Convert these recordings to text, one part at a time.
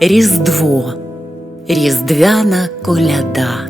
Різдво, різдвяна коляда,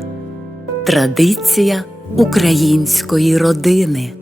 традиція української родини.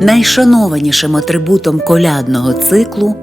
Найшанованішим атрибутом колядного циклу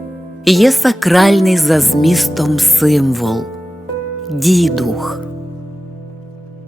є сакральний за змістом символ дідух.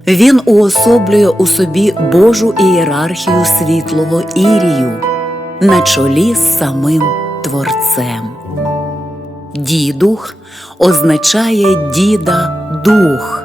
Він уособлює у собі Божу ієрархію світлого Ірію на чолі з самим Творцем. Дідух означає діда дух.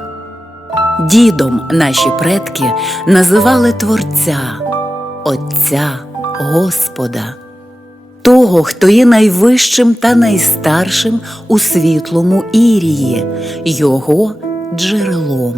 Дідом наші предки називали Творця, Отця Господа, того, хто є найвищим та найстаршим у світлому Ірії, його джерелом.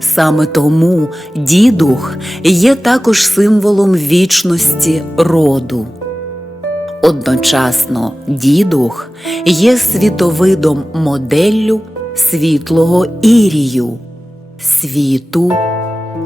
Саме тому дідух є також символом вічності роду. Одночасно дідух є світовидом моделлю світлого ірію, світу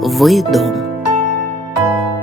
видом.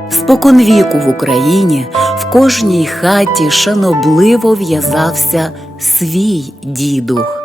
Споконвіку в Україні в кожній хаті шанобливо в'язався свій дідух.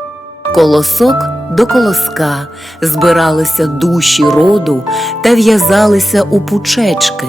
Колосок до колоска збиралися душі роду та в'язалися у пучечки.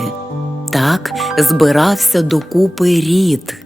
Так збирався докупи рід.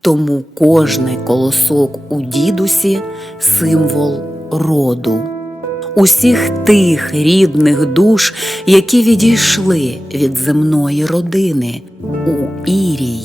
Тому кожний колосок у дідусі символ роду, усіх тих рідних душ, які відійшли від земної родини у Ірій,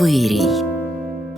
Вирій.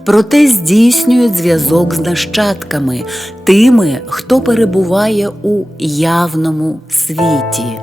Проте здійснюють зв'язок з нащадками, тими, хто перебуває у явному світі,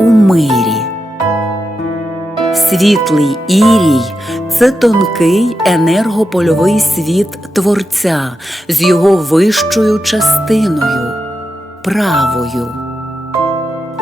у мирі. Світлий ірій це тонкий енергопольовий світ Творця з його вищою частиною правою.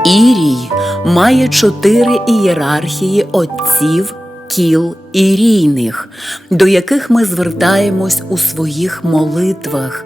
Ірій має чотири ієрархії отців кіл ірійних, до яких ми звертаємось у своїх молитвах,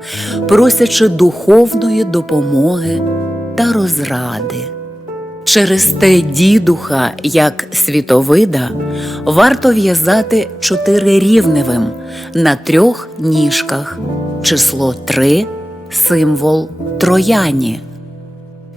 просячи духовної допомоги та розради. Через те дідуха, як світовида, варто в'язати чотири рівневим на трьох ніжках, число три символ трояні,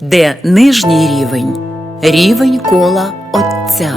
де нижній рівень рівень кола Отця,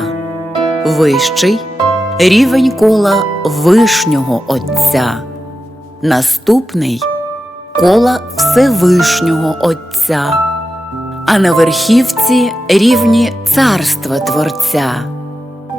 вищий рівень кола Вишнього Отця, наступний кола Всевишнього Отця а на верхівці рівні царства Творця,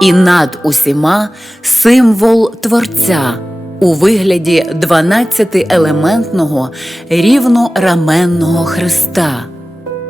і над усіма символ Творця у вигляді 12-елементного рівнораменного хреста,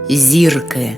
зірки.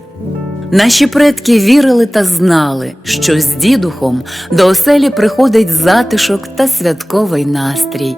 Наші предки вірили та знали, що з дідухом до оселі приходить затишок та святковий настрій,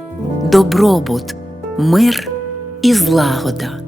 добробут, мир і злагода.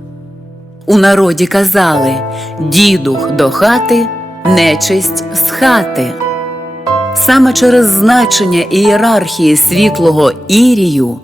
У народі казали дідух до хати, нечисть з хати. Саме через значення ієрархії світлого Ірію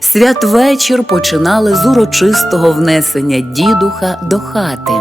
святвечір починали з урочистого внесення дідуха до хати,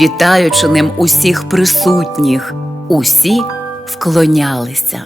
вітаючи ним усіх присутніх, усі вклонялися,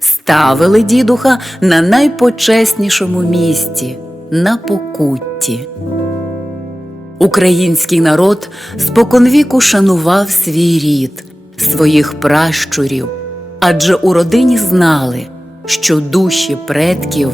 ставили дідуха на найпочеснішому місці на покутті. Український народ споконвіку шанував свій рід, своїх пращурів, адже у родині знали, що душі предків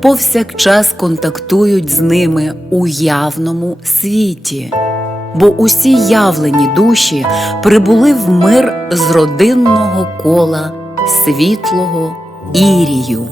повсякчас контактують з ними у явному світі, бо усі явлені душі прибули в мир з родинного кола світлого Ірію.